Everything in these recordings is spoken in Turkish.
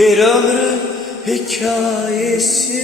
Bir ömrün hikayesi.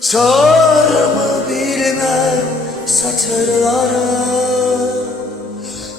Sar mı bilmem satırlara.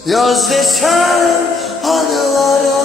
Yaz desem anılara.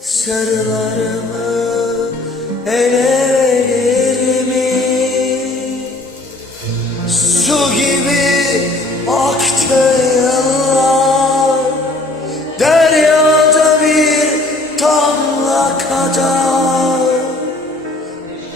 Sırlarımı kadar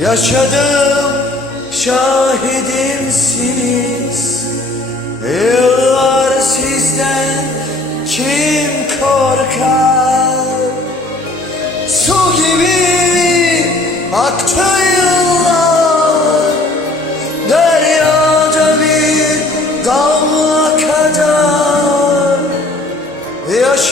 Yaşadım şahidimsiniz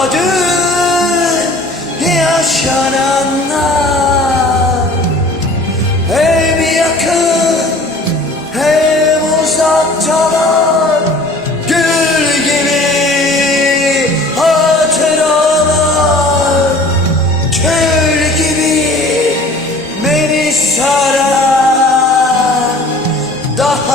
Daha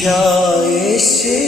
hikayesi.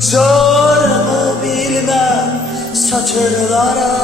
Zor mu bilmem satırlara.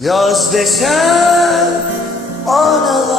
Yaz desem anılara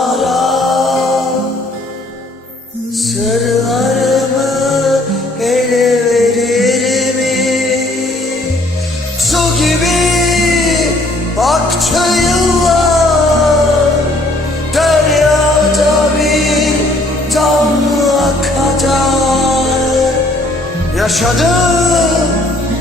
Yaşadım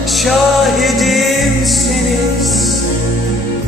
şahidimsiniz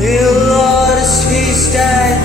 Yıllar sizden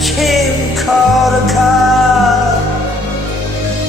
kim korkar?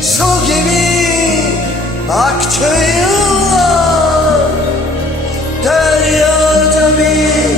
Su gibi aktı yıllar. Deryada bir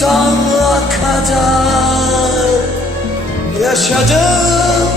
damla kadar. Yaşadım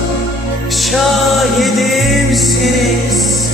şahidimsiniz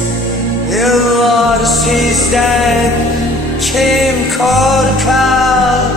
Yıllar sizden? Kim korkar?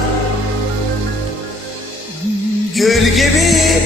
Gül gibi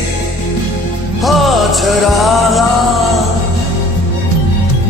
hatıralar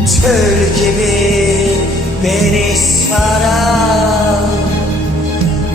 Tül gibi beni sarar.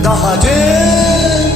Daha dün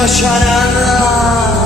yaşananlar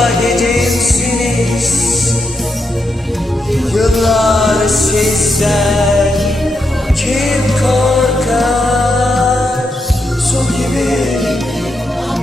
şahidimsiniz Yıllar sizden kim korkar? Su gibi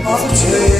aktı